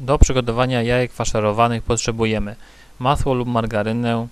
Do przygotowania jajek faszerowanych potrzebujemy masło lub margarynę,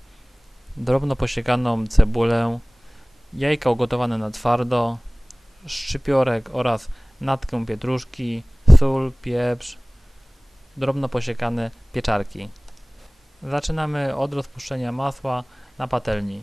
drobno posiekaną cebulę, jajka ugotowane na twardo, szczypiorek oraz natkę pietruszki, sól, pieprz, drobno posiekane pieczarki. Zaczynamy od rozpuszczenia masła na patelni.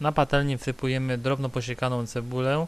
Na patelni wsypujemy drobno posiekaną cebulę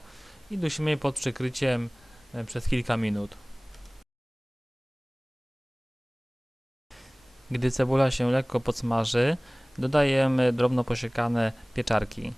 i dusimy pod przykryciem e, przez kilka minut. Gdy cebula się lekko podsmaży, dodajemy drobno posiekane pieczarki.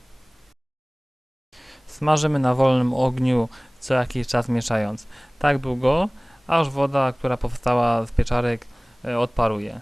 Smażymy na wolnym ogniu co jakiś czas mieszając, tak długo, aż woda, która powstała z pieczarek e, odparuje.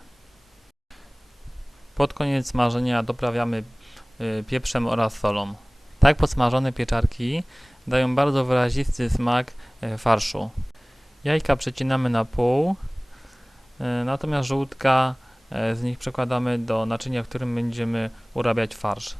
Pod koniec smażenia doprawiamy y, pieprzem oraz solą. Tak podsmażone pieczarki dają bardzo wyrazisty smak y, farszu. Jajka przecinamy na pół, natomiast żółtka y, z nich przekładamy do naczynia, w którym będziemy urabiać farsz.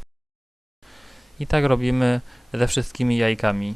I tak robimy ze wszystkimi jajkami.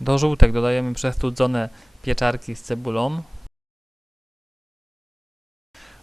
Do żółtek dodajemy przestudzone pieczarki z cebulą.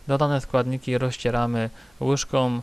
Dodane składniki rozcieramy łyżką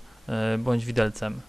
y, bądź widelcem.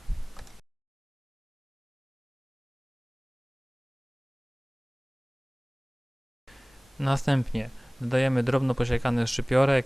Następnie dodajemy drobno posiekany szczypiorek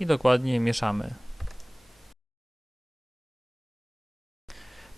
i dokładnie mieszamy.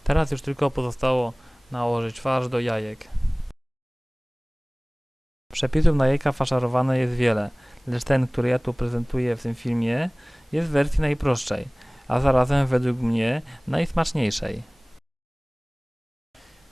Teraz już tylko pozostało nałożyć farsz do jajek. Przepisów na jajka faszerowane jest wiele, lecz ten, który ja tu prezentuję w tym filmie, jest w wersji najprostszej, a zarazem według mnie najsmaczniejszej.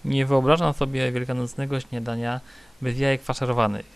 Nie wyobrażam sobie wielkanocnego śniadania bez jajek faszerowanych.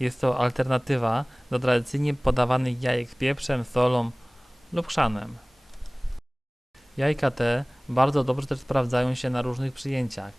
Jest to alternatywa do tradycyjnie podawanych jajek z pieprzem, solą lub chrzanem. Jajka te bardzo dobrze też sprawdzają się na różnych przyjęciach.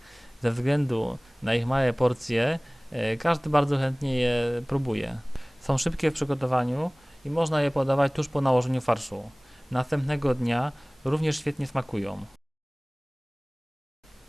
Ze względu na ich małe porcje, e, każdy bardzo chętnie je próbuje. Są szybkie w przygotowaniu i można je podawać tuż po nałożeniu farszu. Następnego dnia również świetnie smakują.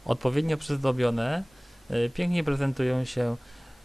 Odpowiednio przyzdobione, e, pięknie prezentują się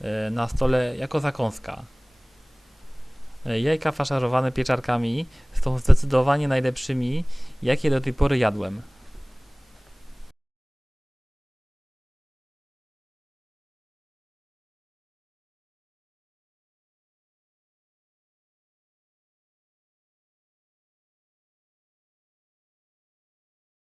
e, na stole jako zakąska. E, Jajka faszerowane pieczarkami są zdecydowanie najlepszymi, jakie do tej pory jadłem.